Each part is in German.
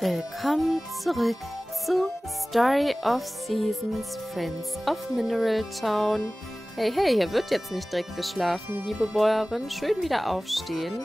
Willkommen zurück zu Story of Seasons Friends of Mineral Town. Hey, hey, hier wird jetzt nicht direkt geschlafen, liebe Bäuerin. Schön wieder aufstehen.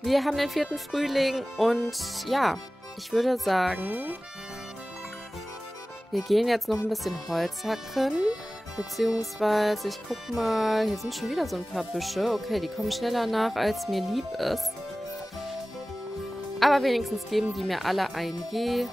Wir haben den vierten Frühling und ja, ich würde sagen, wir gehen jetzt noch ein bisschen Holz hacken. Beziehungsweise, ich guck mal, hier sind schon wieder so ein paar Büsche. Okay, die kommen schneller nach, als mir lieb ist. Aber wenigstens geben die mir alle ein G.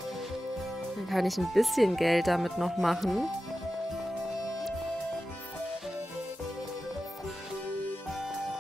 Dann kann ich ein bisschen Geld damit noch machen.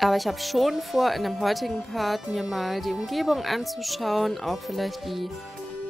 Aber ich habe schon vor, in dem heutigen Part mir mal die Umgebung anzuschauen, auch vielleicht die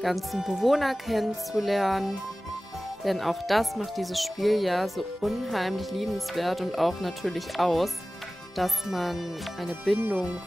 ganzen Bewohner kennenzulernen. Denn auch das macht dieses Spiel ja so unheimlich liebenswert und auch natürlich aus, dass man eine Bindung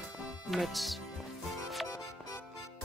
mit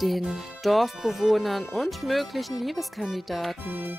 den Dorfbewohnern und möglichen Liebeskandidaten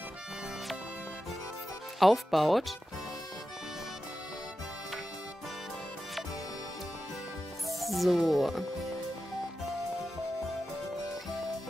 aufbaut. So.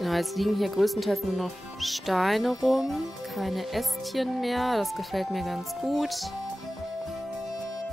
Genau, jetzt liegen hier größtenteils nur noch Steine rum. Keine Ästchen mehr. Das gefällt mir ganz gut.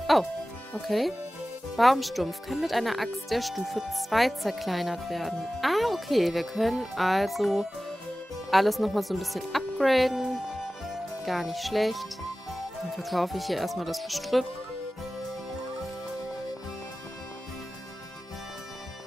Oh, okay. Baumstumpf kann mit einer Axt der Stufe 2 zerkleinert werden. Ah, okay. Wir können also alles nochmal so ein bisschen upgraden. Gar nicht schlecht. Dann verkaufe ich hier erstmal das Gestrüpp.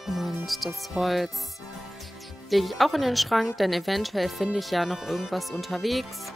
Und das Holz lege ich auch in den Schrank, denn eventuell finde ich ja noch irgendwas unterwegs.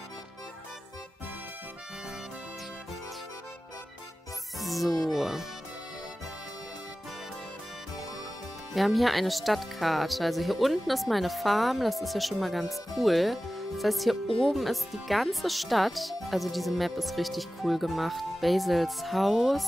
Wir haben hier eine Stadtkarte. Also hier unten ist meine Farm. Das ist ja schon mal ganz cool. Das heißt, hier oben ist die ganze Stadt. Also diese Map ist richtig cool gemacht. Basils Haus.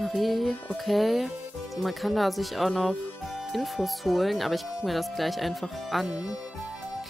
Marie, okay. Also man kann da sich auch noch Infos holen, aber ich gucke mir das gleich einfach an.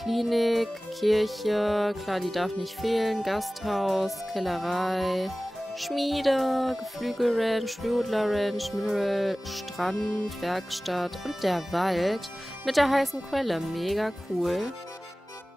Klinik, Kirche, klar, die darf nicht fehlen. Gasthaus, Kellerei, Schmiede, Geflügelranch, Jodlerranch, Mineral, Strand, Werkstatt und der Wald mit der heißen Quelle. Mega cool.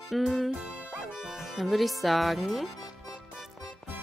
Hm, dann würde ich sagen,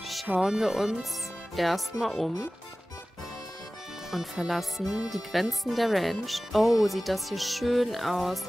schauen wir uns erstmal um und verlassen die Grenzen der Ranch. Oh, sieht das hier schön aus.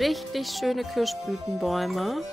Richtig schöne Kirschblütenbäume.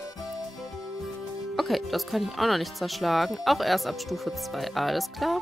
Okay, das kann ich auch noch nicht zerschlagen. Auch erst ab Stufe 2. Alles klar.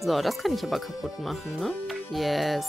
So, das kann ich aber kaputt machen, ne? Yes.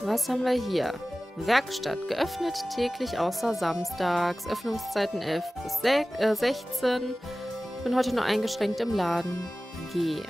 Was haben wir hier? Werkstatt. Geöffnet täglich außer samstags. Öffnungszeiten 11 bis 16. Äh, Bin heute nur eingeschränkt im Laden. G.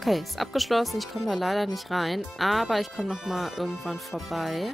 Okay, ist abgeschlossen. Ich komme da leider nicht rein. Aber ich komme nochmal irgendwann vorbei.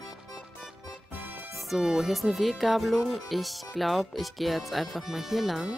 So, hier ist eine Weggabelung. Ich glaube, ich gehe jetzt einfach mal hier lang.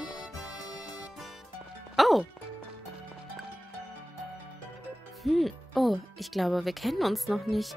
Oh. Hm, oh, ich glaube, wir kennen uns noch nicht.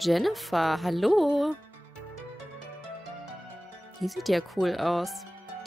Jennifer, hallo. Die sieht ja cool aus.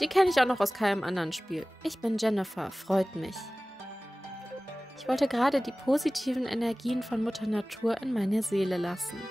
Die kenne ich auch noch aus keinem anderen Spiel. Ich bin Jennifer, freut mich. Ich wollte gerade die positiven Energien von Mutter Natur in meine Seele lassen.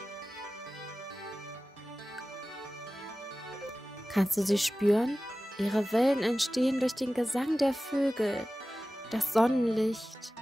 Kannst du sie spüren? Ihre Wellen entstehen durch den Gesang der Vögel, das Sonnenlicht.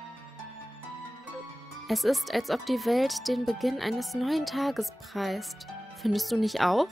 Es ist, als ob die Welt den Beginn eines neuen Tages preist. Findest du nicht auch?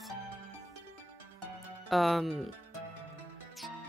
Ähm,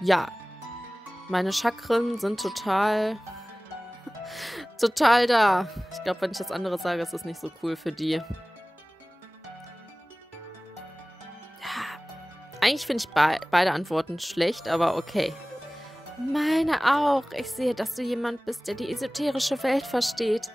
ja. Meine Chakren sind total total da. Ich glaube, wenn ich das andere sage, ist es nicht so cool für die. Ja. Eigentlich finde ich be beide Antworten schlecht, aber okay. Meine auch. Ich sehe, dass du jemand bist, der die esoterische Welt versteht.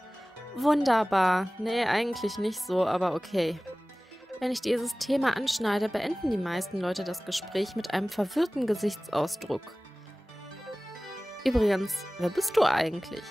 Wunderbar. Nee, eigentlich nicht so, aber okay. Wenn ich dieses Thema anschneide, beenden die meisten Leute das Gespräch mit einem verwirrten Gesichtsausdruck. Übrigens, wer bist du eigentlich?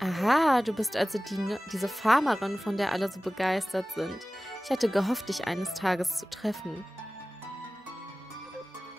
Aha, du bist also die, diese Farmerin, von der alle so begeistert sind. Ich hatte gehofft, dich eines Tages zu treffen.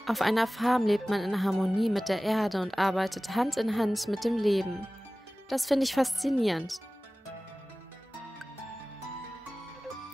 Auf einer Farm lebt man in Harmonie mit der Erde und arbeitet Hand in Hand mit dem Leben. Das finde ich faszinierend.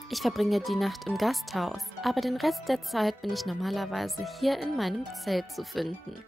Ich verbringe die Nacht im Gasthaus, aber den Rest der Zeit bin ich normalerweise hier in meinem Zelt zu finden.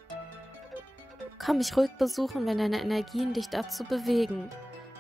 Komm mich ruhig besuchen, wenn deine Energien dich dazu bewegen.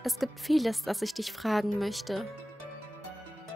Es gibt vieles, das ich dich fragen möchte.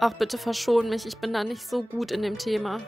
Ach, bitte verschon mich, ich bin da nicht so gut in dem Thema.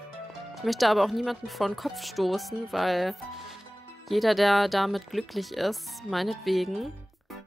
Ich möchte aber auch niemanden vor den Kopf stoßen, weil jeder, der damit glücklich ist, meinetwegen.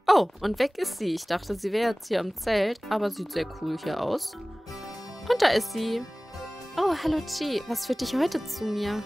Oh, und weg ist sie. Ich dachte, sie wäre jetzt hier im Zelt, aber sieht sehr cool hier aus. Und da ist sie. Oh, hallo Chi. Was führt dich heute zu mir?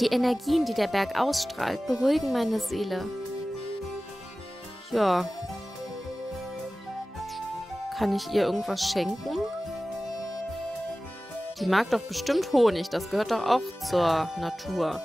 Die Energien, die der Berg ausstrahlt, beruhigen meine Seele. Ja. Kann ich ihr irgendwas schenken? Die mag doch bestimmt Honig. Das gehört doch auch zur Natur.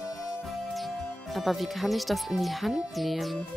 Aber wie kann ich das in die Hand nehmen?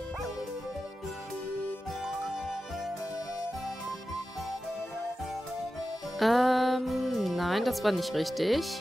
Ähm, nein, das war nicht richtig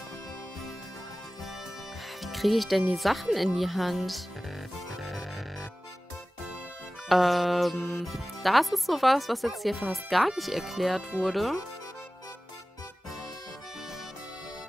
kriege ich denn die Sachen in die Hand? Ähm, das ist sowas, was jetzt hier fast gar nicht erklärt wurde.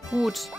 Gut.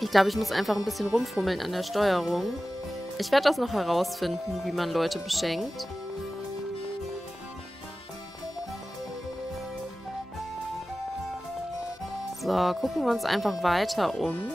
Ich glaube, ich muss einfach ein bisschen rumfummeln an der Steuerung. Ich werde das noch herausfinden, wie man Leute beschenkt. So, gucken wir uns einfach weiter um.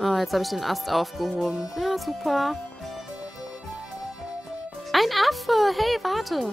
Ah, jetzt habe ich den Ast aufgehoben. Ja, super. Ein Affe! Hey, warte!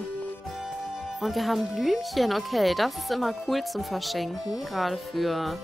Und wir haben Blümchen. Okay, das ist immer cool zum Verschenken. Gerade für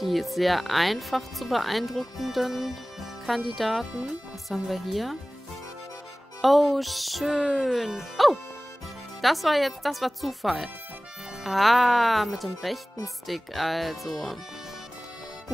die sehr einfach zu beeindruckenden Kandidaten. Was haben wir hier? Oh, schön. Oh, das war jetzt, das war Zufall. Ah, mit dem rechten Stick also.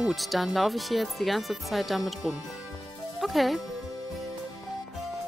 Gut, dann laufe ich hier jetzt die ganze Zeit damit rum. Okay.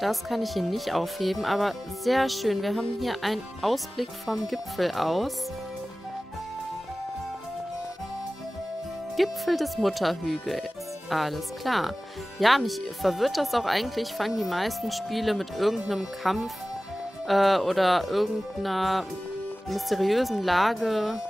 Das kann ich hier nicht aufheben, aber sehr schön. Wir haben hier einen Ausblick vom Gipfel aus. Gipfel des Mutterhügels. Alles klar. Ja, mich verwirrt das auch eigentlich. Fangen die meisten Spiele mit irgendeinem Kampf äh, oder irgendeiner mysteriösen Lage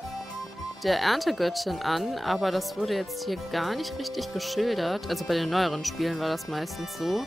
der Erntegöttin an, aber das wurde jetzt hier gar nicht richtig geschildert. Also bei den neueren Spielen war das meistens so.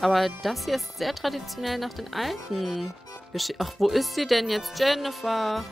Aber das hier ist sehr traditionell nach den alten Geschichten. Ach, wo ist sie denn jetzt? Jennifer!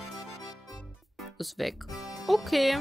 Ist weg. Okay.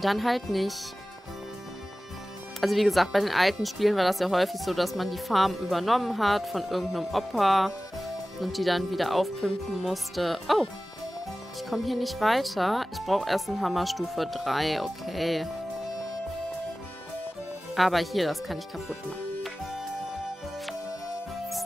Dann halt nicht. Also wie gesagt, bei den alten Spielen war das ja häufig so, dass man die Farm übernommen hat von irgendeinem Opa und die dann wieder aufpimpen musste. Oh, ich komme hier nicht weiter. Ich brauche erst einen Hammer Stufe 3. Okay. Aber hier, das kann ich kaputt machen.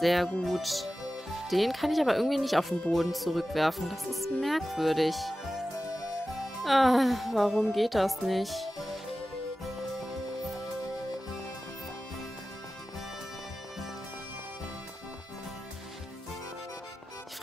Sehr gut. Den kann ich aber irgendwie nicht auf den Boden zurückwerfen. Das ist merkwürdig. Ah, warum geht das nicht?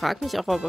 frage mich auch, ob,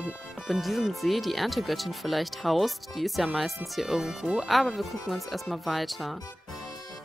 ob in diesem See die Erntegöttin vielleicht haust. Die ist ja meistens hier irgendwo. Aber wir gucken uns erstmal weiter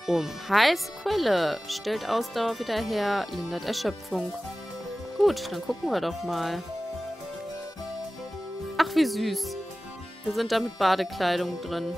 um. Heiße Quelle. Stellt Ausdauer wieder her. Lindert Erschöpfung. Gut, dann gucken wir doch mal. Ach, wie süß. Wir sind da mit Badekleidung drin.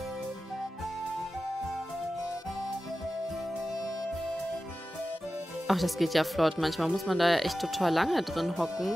Ach, das geht ja flott. Manchmal muss man da ja echt total lange drin hocken.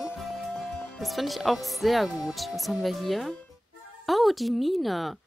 Das finde ich auch sehr gut. Was haben wir hier? Oh, die Mine.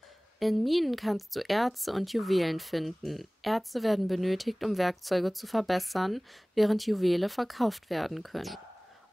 In Minen kannst du Erze und Juwelen finden. Erze werden benötigt, um Werkzeuge zu verbessern, während Juwele verkauft werden können.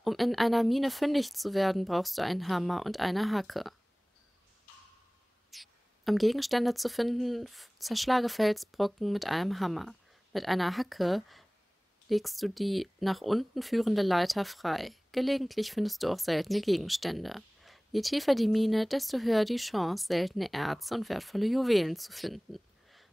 Um in einer Mine fündig zu werden, brauchst du einen Hammer und eine Hacke. Um Gegenstände zu finden, zerschlage Felsbrocken mit einem Hammer. Mit einer Hacke legst du die nach unten führende Leiter frei. Gelegentlich findest du auch seltene Gegenstände. Je tiefer die Mine, desto höher die Chance, seltene Erze und wertvolle Juwelen zu finden.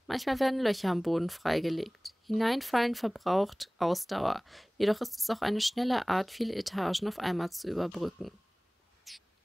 Manchmal werden Löcher am Boden freigelegt. Hineinfallen verbraucht Ausdauer, jedoch ist es auch eine schnelle Art, viele Etagen auf einmal zu überbrücken.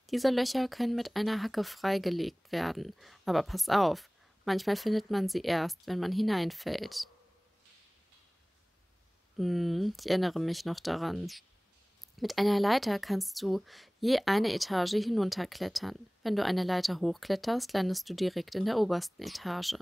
Diese Löcher können mit einer Hacke freigelegt werden, aber pass auf, Manchmal findet man sie erst, wenn man hineinfällt. Hm, ich erinnere mich noch daran. Mit einer Leiter kannst du je eine Etage hinunterklettern. Wenn du eine Leiter hochkletterst, landest du direkt in der obersten Etage.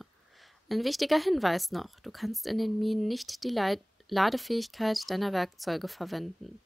Ein wichtiger Hinweis noch, du kannst in den Minen nicht die Le Ladefähigkeit deiner Werkzeuge verwenden.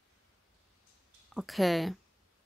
Okay,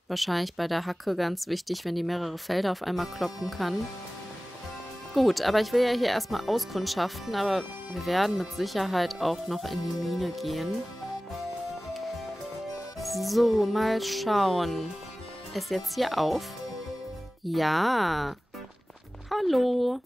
wahrscheinlich bei der Hacke ganz wichtig, wenn die mehrere Felder auf einmal kloppen kann. Gut, aber ich will ja hier erstmal auskundschaften, aber wir werden mit Sicherheit auch noch in die Mine gehen. So, mal schauen. Ist jetzt hier auf? Ja. Hallo.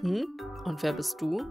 Hm? Und wer bist du?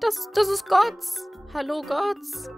Das, das ist Gotts. Hallo, Gotts.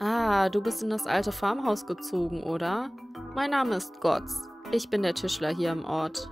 Ah, du bist in das alte Farmhaus gezogen, oder? Mein Name ist Gotts. Ich bin der Tischler hier im Ort.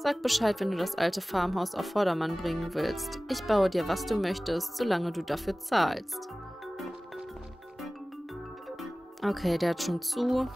Sag Bescheid, wenn du das alte Farmhaus auf Vordermann bringen willst. Ich baue dir, was du möchtest, solange du dafür zahlst. Okay, der hat schon zu.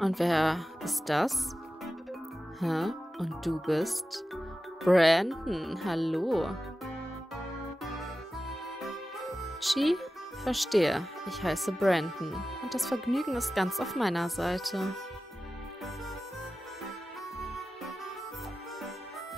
Und wer ist das? Hä? Und du bist? Brandon, hallo. Chi? Verstehe. Ich heiße Brandon. Und das Vergnügen ist ganz auf meiner Seite.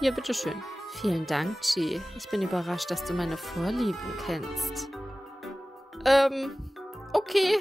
Hier, bitteschön. Vielen Dank, Chi. Ich bin überrascht, dass du meine Vorlieben kennst. Ähm, okay.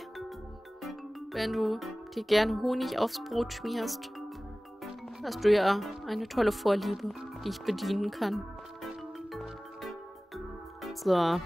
Wenn du dir gerne Honig aufs Brot schmierst, hast du ja eine tolle Vorliebe, die ich bedienen kann. So.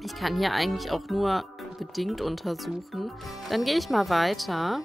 Ich kann hier eigentlich auch nur bedingt untersuchen. Dann gehe ich mal weiter.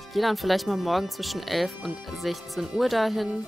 Ich gehe dann vielleicht mal morgen zwischen 11 und 16 Uhr dahin.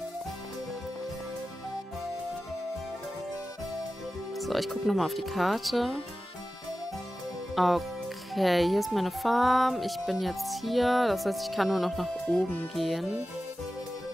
So, ich gucke nochmal auf die Karte. Okay. Hier ist meine Farm. Ich bin jetzt hier. Das heißt, ich kann nur noch nach oben gehen.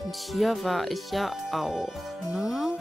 Und hier war ich ja auch, ne?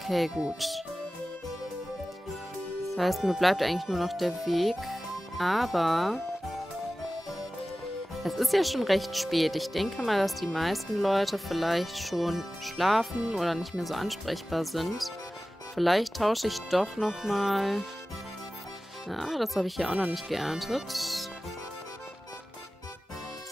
Okay, gut. Das heißt, mir bleibt eigentlich nur noch der Weg. Aber es ist ja schon recht spät. Ich denke mal, dass die meisten Leute vielleicht schon schlafen oder nicht mehr so ansprechbar sind. Vielleicht tausche ich doch nochmal ja, das habe ich hier auch noch nicht geerntet.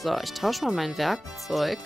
So, ich tausche mal mein Werkzeug.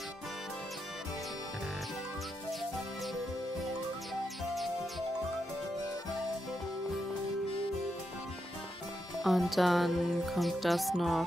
Und dann kommt das noch.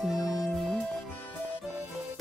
Hm.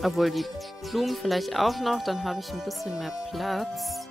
Obwohl die Blumen vielleicht auch noch. Dann habe ich ein bisschen mehr Platz.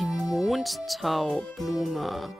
Die Mondtaublume.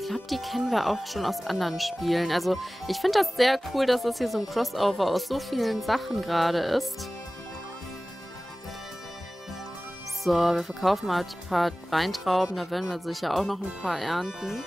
Ich glaube, die kennen wir auch schon aus anderen Spielen. Also, ich finde das sehr cool, dass das hier so ein Crossover aus so vielen Sachen gerade ist. So, wir verkaufen mal die paar Weintrauben. Da werden wir sicher auch noch ein paar ernten.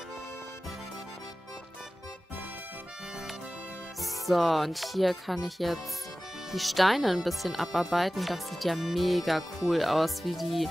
So, und hier kann ich jetzt die Steine ein bisschen abarbeiten. Das sieht ja mega cool aus, wie die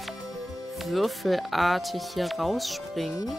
würfelartig hier rausspringen.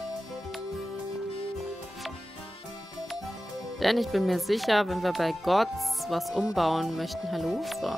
Denn ich bin mir sicher, wenn wir bei Gods was umbauen möchten, hallo, so,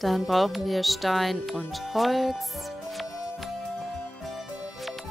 dann brauchen wir Stein und Holz.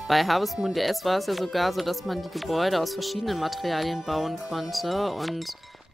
Bei Harvest Moon DS war es ja sogar so, dass man die Gebäude aus verschiedenen Materialien bauen konnte. Und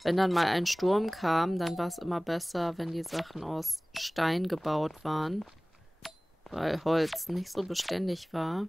wenn dann mal ein Sturm kam, dann war es immer besser, wenn die Sachen aus Stein gebaut waren weil Holz nicht so beständig war.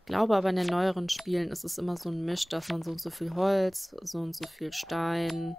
Ich glaube aber in den neueren Spielen ist es immer so ein Misch, dass man so und so viel Holz, so und so viel Stein,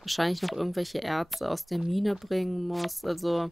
wahrscheinlich noch irgendwelche Erze aus der Mine bringen muss. Also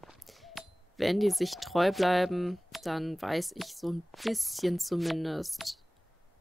wenn die sich treu bleiben, dann weiß ich so ein bisschen zumindest,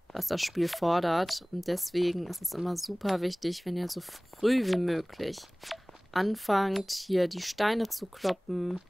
was das Spiel fordert. Und deswegen ist es immer super wichtig, wenn ihr so früh wie möglich anfangt, hier die Steine zu kloppen,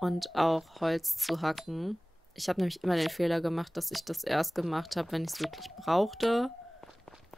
und auch Holz zu hacken. Ich habe nämlich immer den Fehler gemacht, dass ich das erst gemacht habe, wenn ich es wirklich brauchte.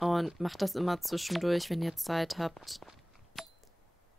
Und macht das immer zwischendurch, wenn ihr Zeit habt.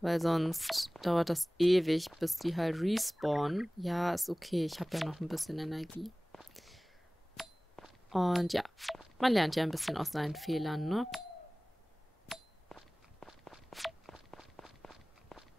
Weil sonst dauert das ewig, bis die halt respawnen. Ja, ist okay. Ich habe ja noch ein bisschen Energie. Und ja, man lernt ja ein bisschen aus seinen Fehlern, ne?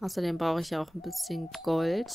Außerdem brauche ich ja auch ein bisschen Gold,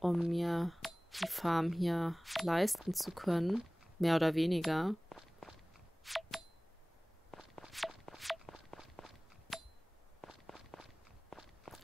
um mir die Farm hier leisten zu können. Mehr oder weniger.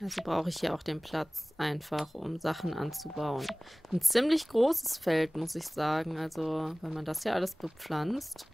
Also brauche ich hier auch den Platz einfach, um Sachen anzubauen. Ein ziemlich großes Feld, muss ich sagen. Also, wenn man das hier alles bepflanzt.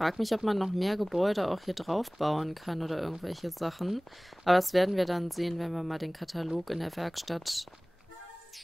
Frage mich, ob man noch mehr Gebäude auch hier drauf bauen kann oder irgendwelche Sachen. Aber das werden wir dann sehen, wenn wir mal den Katalog in der Werkstatt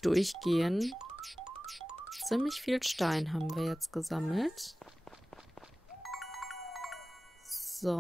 durchgehen. Ziemlich viel Stein haben wir jetzt gesammelt. So.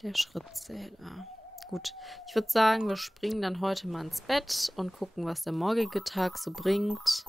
Der Schrittzähler. Gut, ich würde sagen, wir springen dann heute mal ins Bett und gucken, was der morgige Tag so bringt.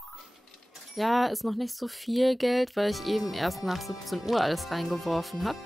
Ja, ist noch nicht so viel Geld, weil ich eben erst nach 17 Uhr alles reingeworfen habe.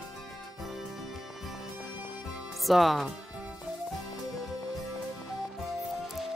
So.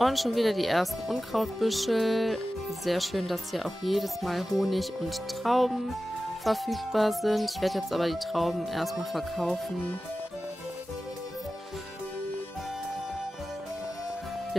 Und schon wieder die ersten Unkrautbüschel. Sehr schön, dass hier auch jedes Mal Honig und Trauben verfügbar sind. Ich werde jetzt aber die Trauben erstmal verkaufen.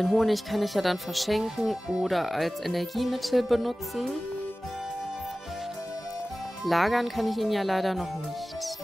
Den Honig kann ich ja dann verschenken oder als Energiemittel benutzen. Lagern kann ich ihn ja leider noch nicht.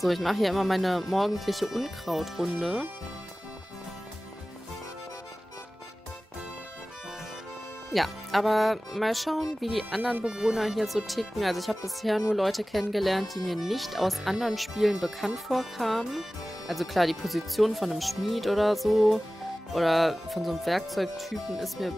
So, ich mache hier immer meine morgendliche Unkrautrunde. Ja, aber mal schauen, wie die anderen Bewohner hier so ticken. Also ich habe bisher nur Leute kennengelernt, die mir nicht aus anderen Spielen bekannt vorkamen. Also klar, die Position von einem Schmied oder so oder von so einem Werkzeugtypen ist mir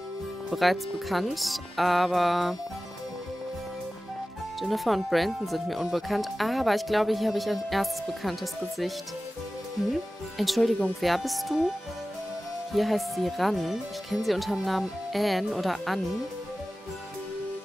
bereits bekannt, aber Jennifer und Brandon sind mir unbekannt. Aber ich glaube, hier habe ich ein erstes bekanntes Gesicht. Hm? Entschuldigung, wer bist du? Hier heißt sie Ran. Ich kenne sie unter dem Namen Anne oder Ann.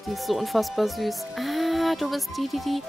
Die ist so unfassbar süß. Ah, du bist die, die die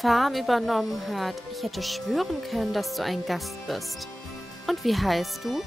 Farm übernommen hat. Ich hätte schwören können, dass du ein Gast bist. Und wie heißt du?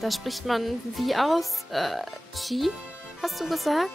Da spricht man wie aus? Äh, Chi? Hast du gesagt?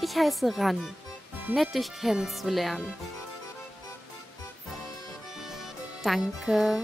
Ich heiße Ran. Nett, dich kennenzulernen. Danke.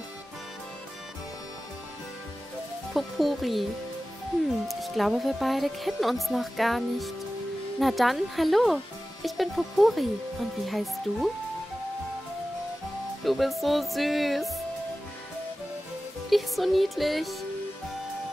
Popuri. Hm, ich glaube, wir beide kennen uns noch gar nicht. Na dann, hallo. Ich bin Popuri. Und wie heißt du? Du bist so süß. Ist so niedlich.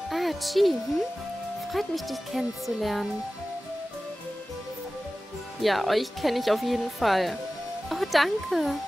Ah, Chi, hm? Freut mich, dich kennenzulernen. Ja, euch kenne ich auf jeden Fall. Oh, danke.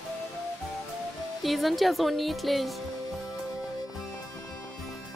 Die sind ja so niedlich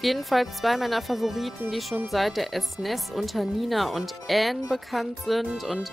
jeden Fall zwei meiner Favoriten, die schon seit der SNES e unter Nina und Anne bekannt sind. Und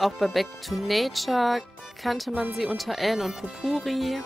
auch bei Back to Nature kannte man sie unter Anne und Popuri.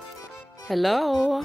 Hello!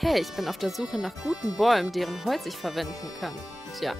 Hey, ich bin auf der Suche nach guten Bäumen, deren Holz ich verwenden kann. Tja,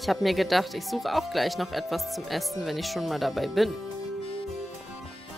ich habe mir gedacht, ich suche auch gleich noch etwas zum Essen, wenn ich schon mal dabei bin.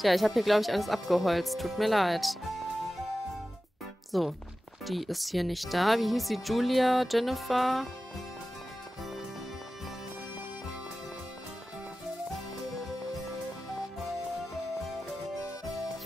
Tja, ich habe hier, glaube ich, alles abgeholzt. Tut mir leid. So, die ist hier nicht da. Wie hieß sie? Julia? Jennifer?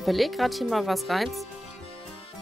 Überlege gerade hier mal was rein.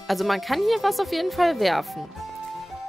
Also man kann hier was auf jeden Fall werfen.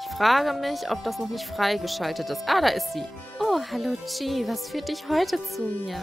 Ich frage mich, ob das noch nicht freigeschaltet ist. Ah, da ist sie. Oh, hallo Chi. Was führt dich heute zu mir?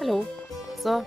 Hallo. So,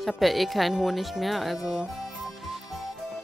ich habe ja eh keinen Honig mehr, also...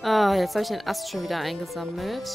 Ah, jetzt habe ich den Ast schon wieder eingesammelt.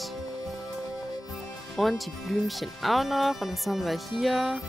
Und die Blümchen auch noch. Und was haben wir hier?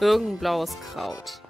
Irgendein blaues Kraut.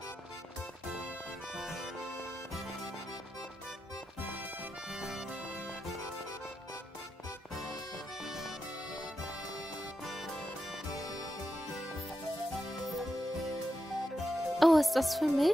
Oh, ist das für mich?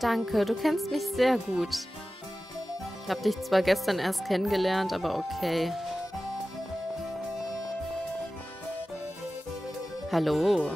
Danke, du kennst mich sehr gut. Ich habe dich zwar gestern erst kennengelernt, aber okay. Hallo.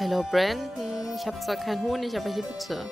Hallo, Brandon. Ich habe zwar keinen Honig, aber hier bitte.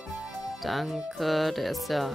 Danke, der ist ja...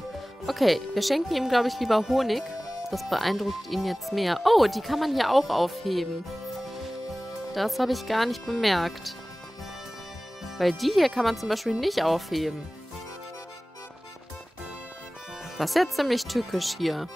Okay, wir schenken ihm, glaube ich, lieber Honig. Das beeindruckt ihn jetzt mehr. Oh, die kann man hier auch aufheben. Das habe ich gar nicht bemerkt. Weil die hier kann man zum Beispiel nicht aufheben. Das ist ja ziemlich tückisch hier.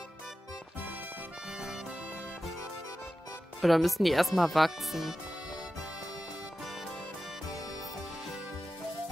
Oder müssen die erstmal wachsen?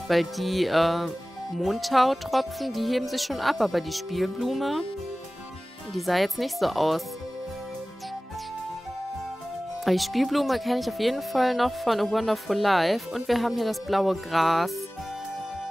Weil die äh, Mondtautropfen, die heben sich schon ab, aber die Spielblume, die sah jetzt nicht so aus. Die Spielblume kenne ich auf jeden Fall noch von A Wonderful Life. Und wir haben hier das blaue Gras.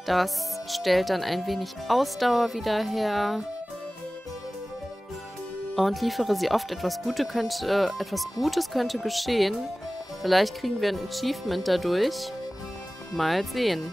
Das stellt dann ein wenig Ausdauer wieder her. Und liefere sie oft etwas, Gute könnte, äh, etwas Gutes könnte geschehen. Vielleicht kriegen wir ein Achievement dadurch. Mal sehen.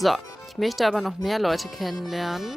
So, ich möchte aber noch mehr Leute kennenlernen.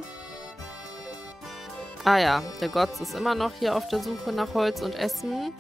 Ah ja, der Gotts ist immer noch hier auf der Suche nach Holz und Essen.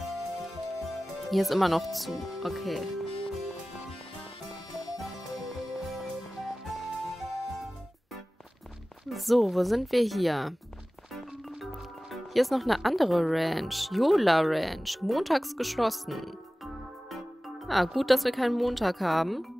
Hier ist immer noch zu. Okay. So, wo sind wir hier? Hier ist noch eine andere Ranch. Yola Ranch. Montags geschlossen. Ah, gut, dass wir keinen Montag haben.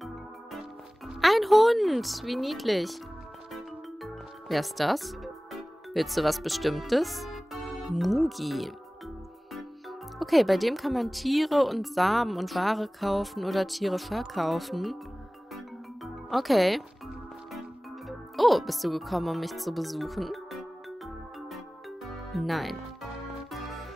Ein Hund! Wie niedlich. Wer ist das? Willst du was Bestimmtes? Mugi. Okay, bei dem kann man Tiere und Samen und Ware kaufen oder Tiere verkaufen. Okay. Oh, bist du gekommen, um mich zu besuchen? Nein.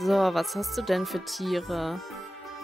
So, was hast du denn für Tiere?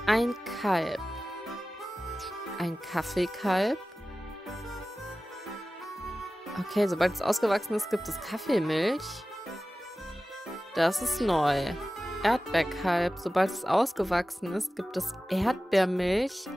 Ein Kalb. Ein Kaffeekalb. Okay, sobald es ausgewachsen ist, gibt es Kaffeemilch. Das ist neu. Erdbeerkalb. Sobald es ausgewachsen ist, gibt es Erdbeermilch.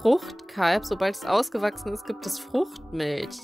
Fruchtkalb. Sobald es ausgewachsen ist, gibt es Fruchtmilch.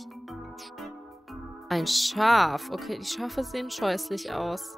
Ein Schaf. Okay, die Schafe sehen scheußlich aus.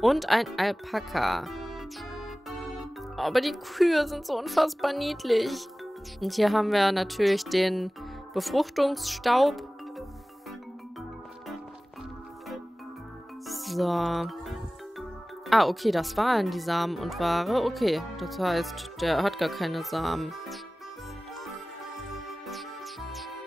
Und ein Alpaka. Aber die Kühe sind so unfassbar niedlich. Und hier haben wir natürlich den Befruchtungsstaub. So. Ah, okay, das waren die Samen und Ware. Okay, das heißt, der hat gar keine Samen.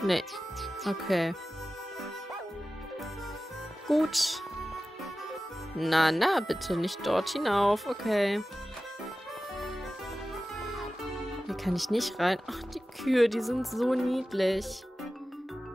Nee. Okay. Gut. Na, na, bitte nicht dort hinauf. Okay. Hier kann ich nicht rein. Ach, die Kühe, die sind so niedlich.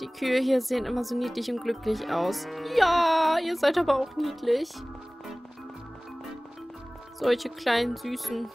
Die Kühe hier sehen immer so niedlich und glücklich aus. Ja, ihr seid aber auch niedlich. Solche kleinen, süßen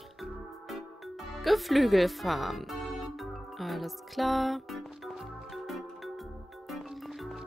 Geflügelfarmen. Alles klar.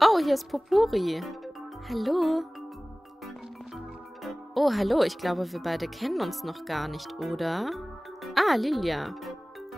Oh, hier ist Popuri. Hallo. Oh, hallo. Ich glaube, wir beide kennen uns noch gar nicht, oder? Ah, Lilia.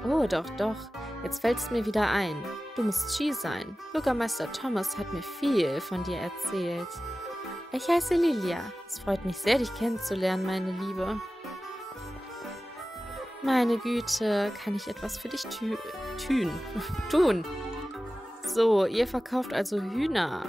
Oh, doch, doch. Jetzt fällt es mir wieder ein. Du musst Chi sein. Bürgermeister Thomas hat mir viel von dir erzählt. Ich heiße Lilia. Es freut mich sehr, dich kennenzulernen, meine Liebe. Meine Güte, kann ich etwas für dich tü tun? So, ihr verkauft also Hühner.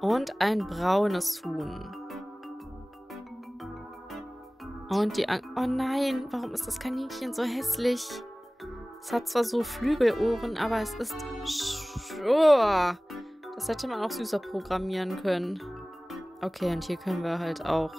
Und ein braunes Huhn. Und die... An oh nein, warum ist das Kaninchen so hässlich? Es hat zwar so Flügelohren, aber es ist... Oh, das hätte man auch süßer programmieren können. Okay, und hier können wir halt auch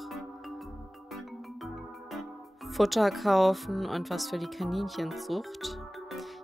Futter kaufen und was für die Kaninchenzucht.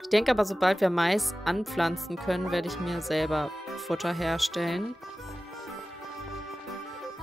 Ich denke aber, sobald wir Mais anpflanzen können, werde ich mir selber Futter herstellen.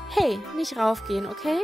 Hey, nicht raufgehen, okay?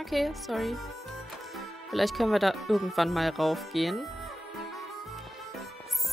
Okay, sorry. Vielleicht können wir da irgendwann mal raufgehen.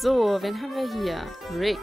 So, wen haben wir hier? Rick.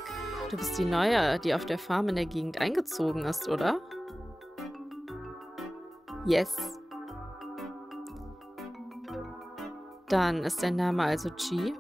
Du bist die Neue, die auf der Farm in der Gegend eingezogen ist, oder? Yes. Dann ist dein Name also Chi.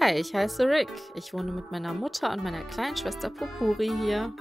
Hi, ich heiße Rick. Ich wohne mit meiner Mutter und meiner kleinen Schwester Popuri hier.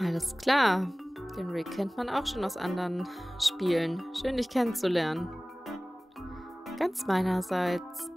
Alles klar. Den Rick kennt man auch schon aus anderen Spielen. Schön, dich kennenzulernen. Ganz meinerseits.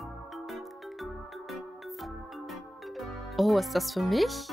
Oh, ist das für mich?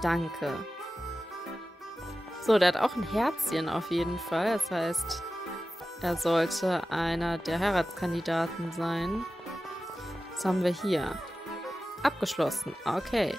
Danke. So, der hat auch ein Herzchen auf jeden Fall. Das heißt, er sollte einer der Heiratskandidaten sein. Was haben wir hier? Abgeschlossen. Okay.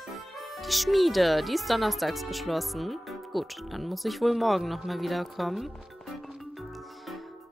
Die Schmiede, die ist donnerstags geschlossen. Gut, dann muss ich wohl morgen nochmal wiederkommen.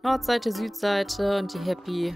Nordseite, Südseite und die Happy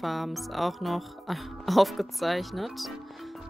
Farms auch noch aufgezeichnet.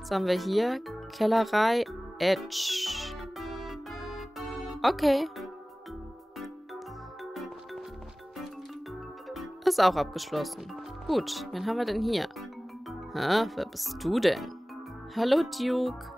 Was haben wir hier? Kellerei Edge. Okay. Ist auch abgeschlossen. Gut, wen haben wir denn hier? Hä, wer bist du denn? Hallo, Duke.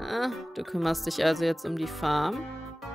Ah, du kümmerst dich also jetzt um die Farm?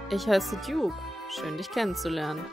Ich heiße Duke. Schön, dich kennenzulernen.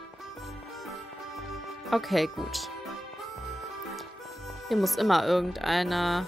Okay, gut. Hier muss immer irgendeiner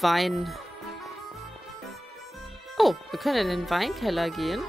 Wein... Oh, wir können in den Weinkeller gehen.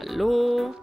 Hallo?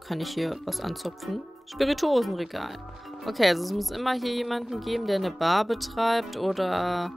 Kann ich hier was anzupfen? Spirituosenregal. Okay, also es muss immer hier jemanden geben, der eine Bar betreibt oder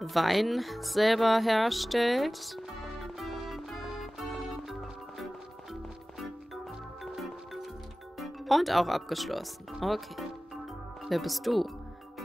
Wein selber herstellt. Und auch abgeschlossen. Okay. Wer bist du?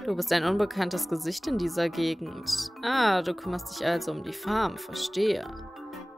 Du bist ein unbekanntes Gesicht in dieser Gegend. Ah, du kümmerst dich also um die Farm. Verstehe.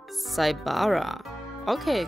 Saibara. Okay.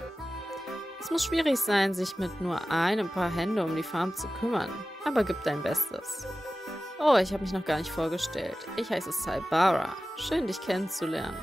Es muss schwierig sein, sich mit nur einem paar Hände um die Farm zu kümmern. Aber gib dein Bestes. Oh, ich habe mich noch gar nicht vorgestellt. Ich heiße Saibara. Schön, dich kennenzulernen.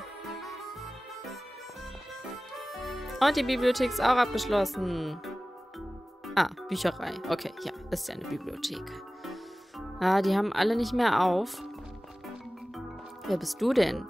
Und die Bibliothek ist auch abgeschlossen. Ah, Bücherei. Okay, ja, ist ja eine Bibliothek. Ah, die haben alle nicht mehr auf. Wer bist du denn?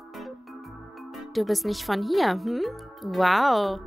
Du bist nicht von hier, hm? Wow.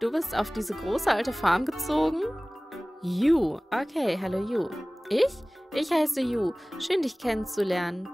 Du bist auf diese große alte Farm gezogen? Yu. Okay, hallo Yu. Ich? Ich heiße Yu. Schön, dich kennenzulernen.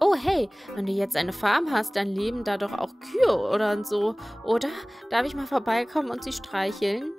Oh, hey, wenn du jetzt eine Farm hast, dann leben da doch auch Kühe oder so. Oder? Darf ich mal vorbeikommen und sie streicheln?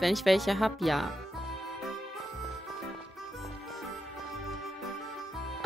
Wenn ich welche habe, ja.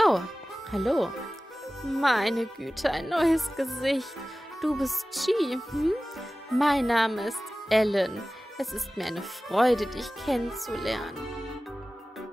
Oh, hallo. Meine Güte, ein neues Gesicht. Du bist Chi, hm? Mein Name ist Ellen. Es ist mir eine Freude, dich kennenzulernen.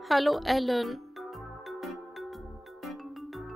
Hallo, Ellen.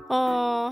Oh.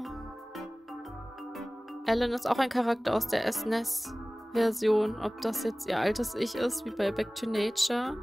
Ellen ist auch ein Charakter aus der SNES. Version, ob das jetzt ihr altes Ich ist, wie bei Back to Nature.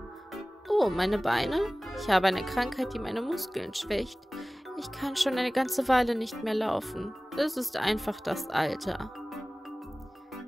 Oh, meine Beine? Ich habe eine Krankheit, die meine Muskeln schwächt. Ich kann schon eine ganze Weile nicht mehr laufen. Es ist einfach das Alter.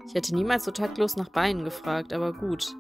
Ich hätte niemals so taktlos nach Beinen gefragt, aber gut.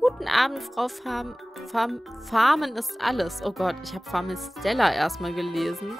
Guten Abend, Frau Farm. Farm Farmen ist alles. Oh Gott, ich habe Farmen Stella erstmal gelesen.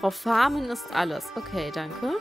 Frau Farmen ist alles. Okay, danke.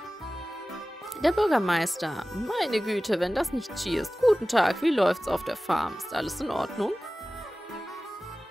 Der Bürgermeister. Meine Güte, wenn das nicht Chi ist. Guten Tag, wie läuft's auf der Farm? Ist alles in Ordnung?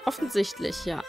Offensichtlich, ja.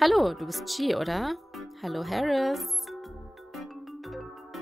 Hallo, du bist Chi, oder? Hallo, Harris.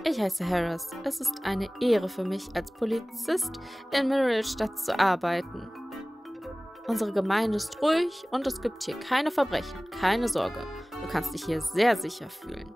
Ich heiße Harris. Es ist eine Ehre für mich, als Polizist in Mineralstadt zu arbeiten. Unsere Gemeinde ist ruhig und es gibt hier keine Verbrechen. Keine Sorge. Du kannst dich hier sehr sicher fühlen.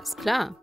Alles klar.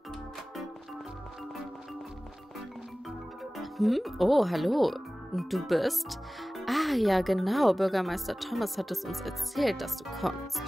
Hm? Oh, hallo. Du bist? Ah, ja, genau. Bürgermeister Thomas hat es uns erzählt, dass du kommst.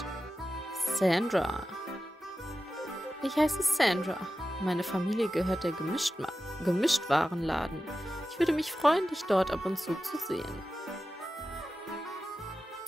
Sandra. Ich heiße Sandra. Meine Familie gehört der Gemischtma Gemischtwarenladen. Ich würde mich freuen, dich dort ab und zu zu sehen.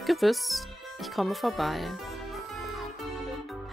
Gewiss. Ich komme vorbei.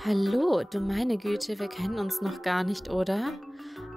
Hallo, du meine Güte, wir kennen uns noch gar nicht, oder?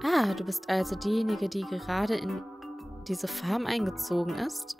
Ah, du bist also diejenige, die gerade in diese Farm eingezogen ist?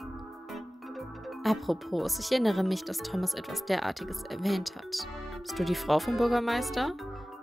Apropos, ich erinnere mich, dass Thomas etwas derartiges erwähnt hat. Bist du die Frau vom Bürgermeister?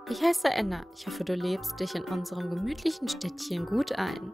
Ich heiße Anna. Ich hoffe, du lebst dich in unserem gemütlichen Städtchen gut ein.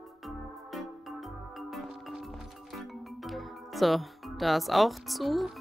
So, da ist auch zu.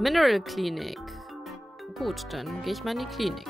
Mineral Clinic. Gut, dann gehe ich mal in die Klinik.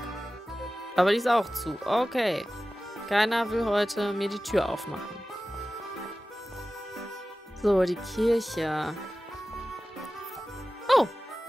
Aber die ist auch zu. Okay. Keiner will heute mir die Tür aufmachen. So, die Kirche. Oh,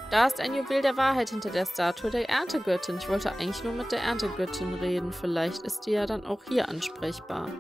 da ist ein Juwel der Wahrheit hinter der Statue der Erntegöttin. Ich wollte eigentlich nur mit der Erntegöttin reden. Vielleicht ist die ja dann auch hier ansprechbar.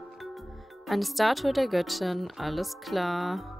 Eine Statue der Göttin, alles klar.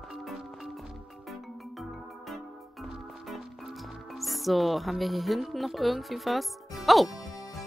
So, haben wir hier hinten noch irgendwie was? Oh,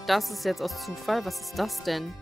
das ist jetzt aus Zufall. Was ist das denn?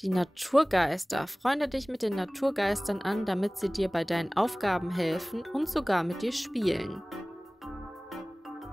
Die Naturgeister. Freunde dich mit den Naturgeistern an, damit sie dir bei deinen Aufgaben helfen und sogar mit dir spielen.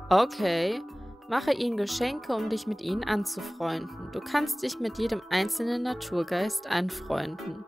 Okay. Mache ihnen Geschenke, um dich mit ihnen anzufreunden. Du kannst dich mit jedem einzelnen Naturgeist anfreunden.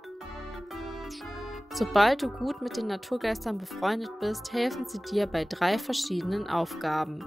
Sobald du gut mit den Naturgeistern befreundet bist, helfen sie dir bei drei verschiedenen Aufgaben.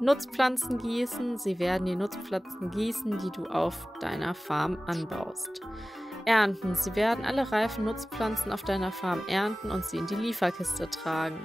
Nutzpflanzen gießen. Sie werden die Nutzpflanzen gießen, die du auf deiner Farm anbaust. Ernten. Sie werden alle reifen Nutzpflanzen auf deiner Farm ernten und sie in die Lieferkiste tragen.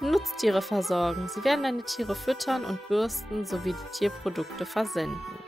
Nutztiere versorgen. Sie werden deine Tiere füttern und bürsten sowie die Tierprodukte versenden.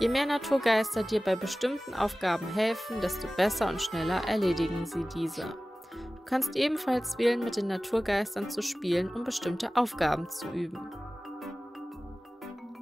Je mehr Naturgeister dir bei bestimmten Aufgaben helfen, desto besser und schneller erledigen sie diese. Du kannst ebenfalls wählen, mit den Naturgeistern zu spielen, um bestimmte Aufgaben zu üben.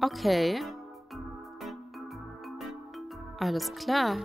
Okay. Alles klar.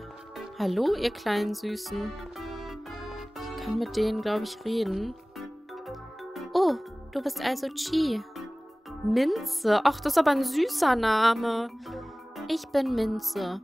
Hallo, ihr kleinen Süßen. Ich kann mit denen, glaube ich, reden. Oh, du bist also Chi. Minze. Ach, das ist aber ein süßer Name. Ich bin Minze.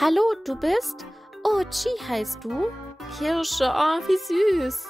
Hallo, du bist? Oh, Chi heißt du? Kirsche. Oh, wie süß.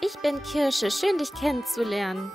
Ich bin Kirsche. Schön, dich kennenzulernen.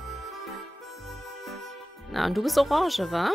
Na, und du bist Orange, wa?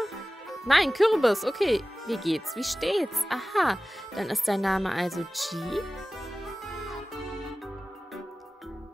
Nein, Kürbis. Okay. Wie geht's? Wie steht's? Aha. Dann ist dein Name also Chi?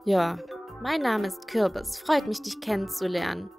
Ja, mein Name ist Kürbis. Freut mich, dich kennenzulernen.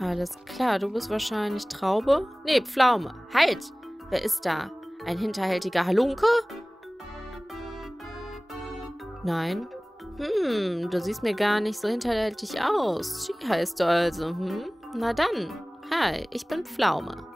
Alles klar, du bist wahrscheinlich Traube? Nee, Pflaume. Halt! Wer ist da? Ein hinterhältiger Halunke? Nein. Hm, du siehst mir gar nicht so hinterhältig aus. Chi heißt du also, hm? Na dann. Hi, ich bin Pflaume.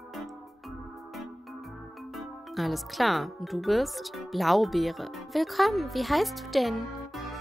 Alles klar. Und du bist? Blaubeere. Willkommen. Wie heißt du denn?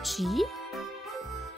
Chi?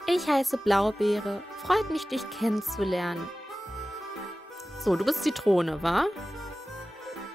Ich heiße Blaubeere. Freut mich, dich kennenzulernen. So, du bist Zitrone, wa?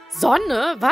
Sonne, wa?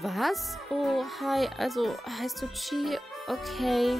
Was? Oh, hi. Also, heißt du Chi? Okay.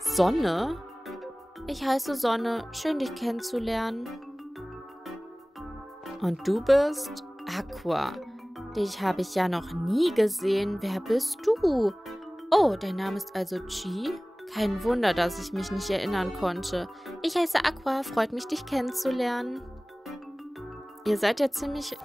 Sonne? Ich heiße Sonne. Schön, dich kennenzulernen. Und du bist Aqua. Dich habe ich ja noch nie gesehen. Wer bist du? Oh, dein Name ist also Chi? Kein Wunder, dass ich mich nicht erinnern konnte. Ich heiße Aqua. Freut mich, dich kennenzulernen. Ihr seid ja ziemlich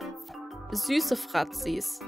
süße Fratzis.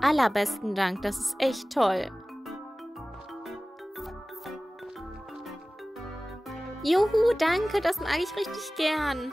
Allerbesten Dank, das ist echt toll. Juhu, danke, das mag ich richtig gern.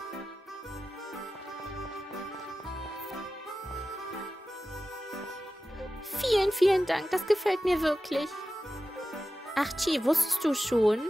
Vielen, vielen Dank, das gefällt mir wirklich. Ach, Chi, wusstest du schon?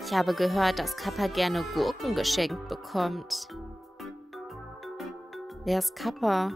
Ich habe gehört, dass Kappa gerne Gurken geschenkt bekommt. Wer ist Kappa?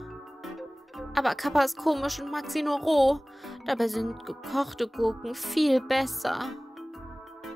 Aber Kappa ist komisch und mag sie nur roh. Dabei sind gekochte Gurken viel besser.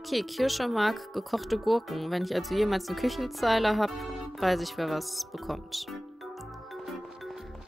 Okay, Kirsche mag gekochte Gurken. Wenn ich also jemals eine Küchenzeile habe, weiß ich, wer was bekommt.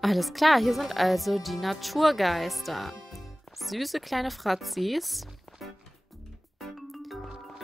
Alles klar, hier sind also die Naturgeister. Süße kleine Fratzis.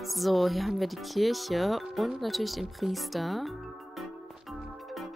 So, hier haben wir die Kirche und natürlich den Priester.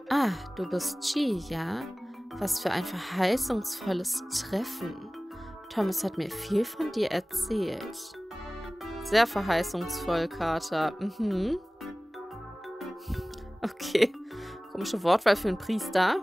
Ah, du bist Chi, ja? Was für ein verheißungsvolles Treffen. Thomas hat mir viel von dir erzählt. Sehr verheißungsvoll, Kater. Mhm. Okay. Komische Wortwahl für einen Priester.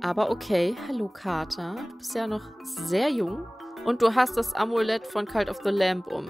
Aber okay. Hallo, Kater. Du bist ja noch sehr jung. Und du hast das Amulett von Cult of the Lamp um.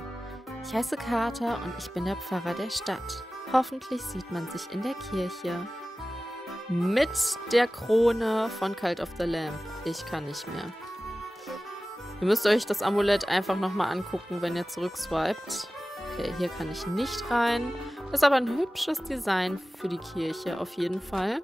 Ich heiße Kater und ich bin der Pfarrer der Stadt. Hoffentlich sieht man sich in der Kirche. Mit der Krone von Cult of the Lamp. Ich kann nicht mehr. Ihr müsst euch das Amulett einfach nochmal angucken, wenn ihr zurückswiped. Okay, hier kann ich nicht rein. Das ist aber ein hübsches Design für die Kirche, auf jeden Fall.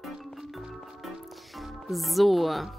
So. War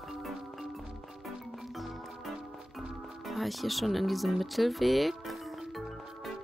ich hier schon in diesem Mittelweg?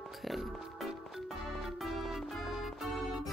Okay.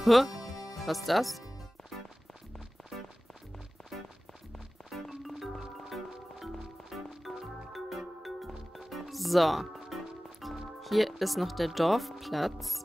Hä? Was ist das? So. Hier ist noch der Dorfplatz.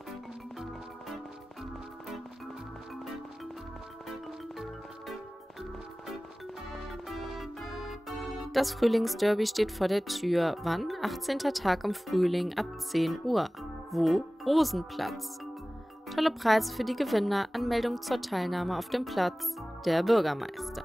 Das Frühlingsderby steht vor der Tür. Wann? 18. Tag im Frühling ab 10 Uhr. Wo? Rosenplatz. Tolle Preise für die Gewinner. Anmeldung zur Teilnahme auf dem Platz. Der Bürgermeister.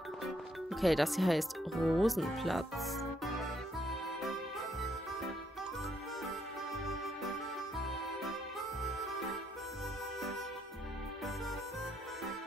Okay, das hier heißt Rosenplatz.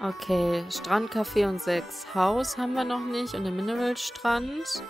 Okay, Strandcafé und sechs Haus haben wir noch nicht und den Mineralstrand.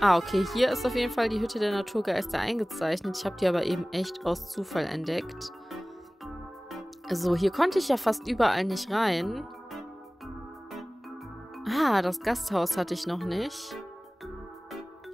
Ah, okay, hier ist auf jeden Fall die Hütte der Naturgeister eingezeichnet. Ich habe die aber eben echt aus Zufall entdeckt. So, hier konnte ich ja fast überall nicht rein. Ah, das Gasthaus hatte ich noch nicht.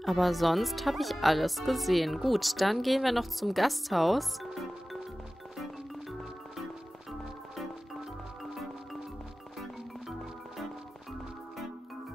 Aber sonst habe ich alles gesehen. Gut, dann gehen wir noch zum Gasthaus.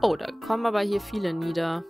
Oh, da kommen aber hier viele nieder.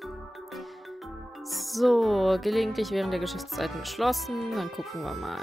So, gelegentlich während der Geschäftszeiten geschlossen. Dann gucken wir mal.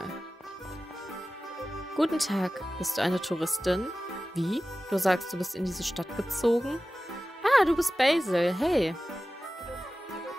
Guten Tag. Bist du eine Touristin? Wie? Du sagst, du bist in diese Stadt gezogen? Ah, du bist Basil. Hey.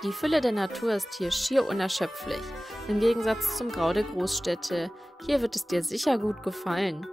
Die Fülle der Natur ist hier schier unerschöpflich. Im Gegensatz zum Grau der Großstädte. Hier wird es dir sicher gut gefallen.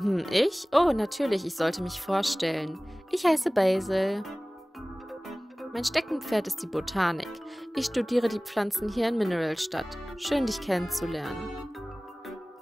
Hm, ich? Oh, natürlich, ich sollte mich vorstellen. Ich heiße Basil. Mein Steckenpferd ist die Botanik. Ich studiere die Pflanzen hier in Mineralstadt. Schön, dich kennenzulernen.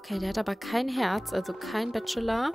Okay, der hat aber kein Herz, also kein Bachelor.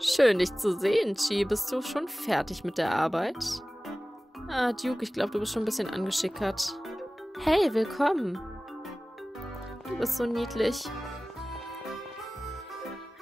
Schön, dich zu sehen, Chi. Bist du schon fertig mit der Arbeit? Ah, Duke, ich glaube, du bist schon ein bisschen angeschickert. Hey, willkommen. Du bist so niedlich.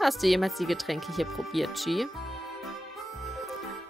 Hast du jemals die Getränke hier probiert, Chi?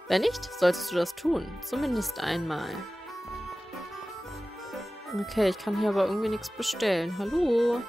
Wenn nicht, solltest du das tun. Zumindest einmal. Okay, ich kann hier aber irgendwie nichts bestellen. Hallo?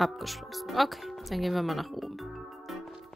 Abgeschlossen. Okay, dann gehen wir mal nach oben.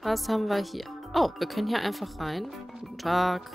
Was haben wir hier? Oh, wir können hier einfach rein. Guten Tag.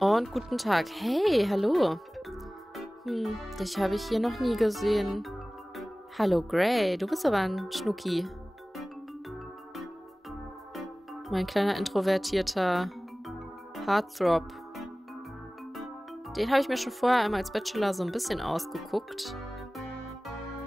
Und guten Tag. Hey, hallo. Hm, dich habe ich hier noch nie gesehen. Hallo, Gray. Du bist aber ein Schnucki. Mein kleiner introvertierter Heartthrob. Den habe ich mir schon vorher einmal als Bachelor so ein bisschen ausgeguckt.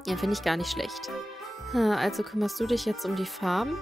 Ja, finde ich gar nicht schlecht. Also kümmerst du dich jetzt um die Farm?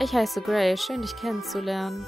Ich heiße Gray, schön dich kennenzulernen.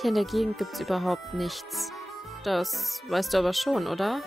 Hier in der Gegend gibt es überhaupt nichts. Das weißt du aber schon, oder?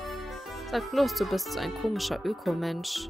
Sag bloß, du bist ein komischer Ökomensch.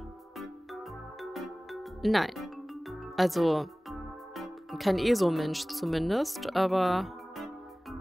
Nein, also, kein ESO-Mensch zumindest, aber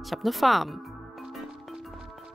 ich habe eine Farm.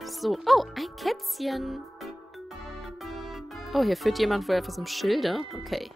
So, oh, ein Kätzchen. Oh, hier führt jemand wohl etwas im Schilde. Okay.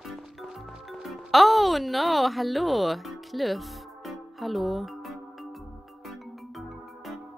Oh, no, hallo. Cliff. Hallo.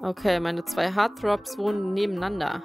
Okay, meine zwei Heartthrobs wohnen nebeneinander.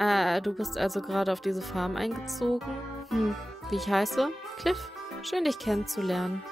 Äh, du bist also gerade auf diese Farm eingezogen? Hm, wie ich heiße? Cliff. Schön, dich kennenzulernen.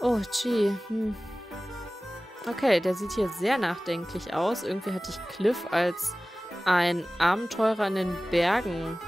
Oh, gee. Hm. Okay, der sieht hier sehr nachdenklich aus. Irgendwie hatte ich Cliff als ein Abenteurer in den Bergen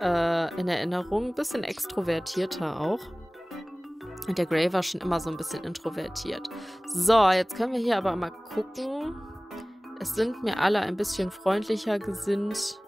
äh, in Erinnerung. Bisschen extrovertierter auch. Und der Grey war schon immer so ein bisschen introvertiert. So, jetzt können wir hier aber mal gucken. Es sind mir alle ein bisschen freundlicher gesinnt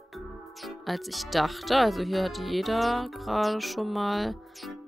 als ich dachte. Also hier hat jeder gerade schon mal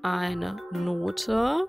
eine Note.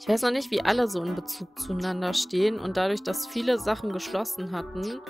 Ich weiß noch nicht, wie alle so in Bezug zueinander stehen. Und dadurch, dass viele Sachen geschlossen hatten,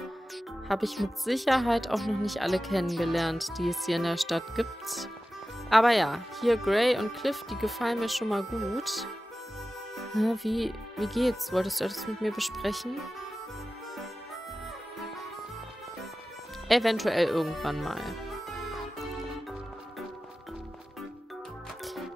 habe ich mit Sicherheit auch noch nicht alle kennengelernt, die es hier in der Stadt gibt. Aber ja, hier Gray und Cliff, die gefallen mir schon mal gut. Wie, wie geht's? Wolltest du das mit mir besprechen? Eventuell irgendwann mal.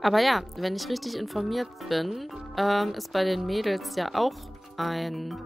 Aber ja, wenn ich richtig informiert bin, ähm, ist bei den Mädels ja auch ein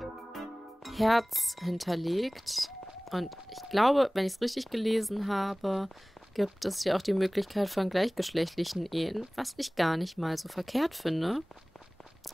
Herz hinterlegt. Und ich glaube, wenn ich es richtig gelesen habe, gibt es ja auch die Möglichkeit von gleichgeschlechtlichen Ehen, was ich gar nicht mal so verkehrt finde.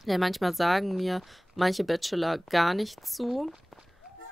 Denn manchmal sagen mir manche Bachelor gar nicht zu.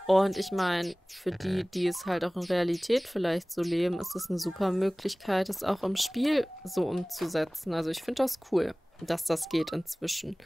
Und ich meine, für die, die es halt auch in Realität vielleicht so leben, ist es eine super Möglichkeit, es auch im Spiel so umzusetzen. Also ich finde das cool, dass das geht inzwischen.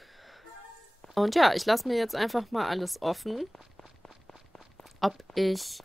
Und ja, ich lasse mir jetzt einfach mal alles offen, ob ich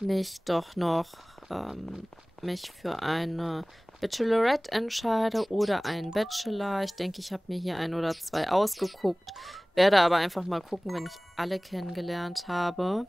nicht doch noch ähm, mich für eine Bachelorette entscheide oder einen Bachelor. Ich denke, ich habe mir hier ein oder zwei ausgeguckt. Werde aber einfach mal gucken, wenn ich alle kennengelernt habe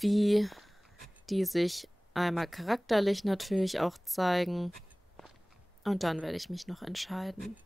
wie die sich einmal charakterlich natürlich auch zeigen. Und dann werde ich mich noch entscheiden.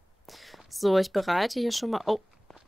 So, ich bereite hier schon mal... Oh,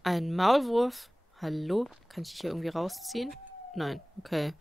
ein Maulwurf. Hallo? Kann ich hier irgendwie rausziehen? Nein, okay.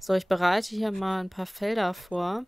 So, ich bereite hier mal ein paar Felder vor.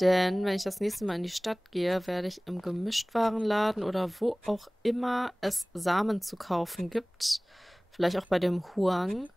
Denn wenn ich das nächste Mal in die Stadt gehe, werde ich im Gemischtwarenladen oder wo auch immer es Samen zu kaufen gibt, vielleicht auch bei dem Huang,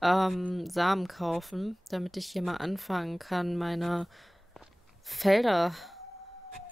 ähm, Samen kaufen, damit ich hier mal anfangen kann, meine Felder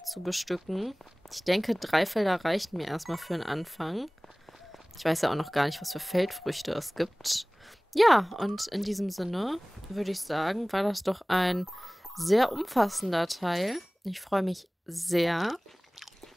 zu bestücken. Ich denke, drei Felder reichen mir erstmal für einen Anfang. Ich weiß ja auch noch gar nicht, was für Feldfrüchte es gibt. Ja, und in diesem Sinne würde ich sagen, war das doch ein sehr umfassender Teil. Ich freue mich sehr,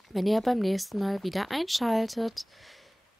wenn ihr beim nächsten Mal wieder einschaltet.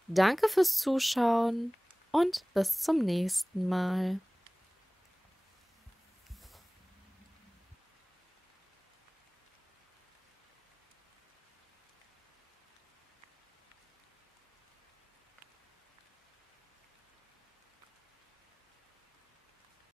Danke fürs Zuschauen und bis zum nächsten Mal.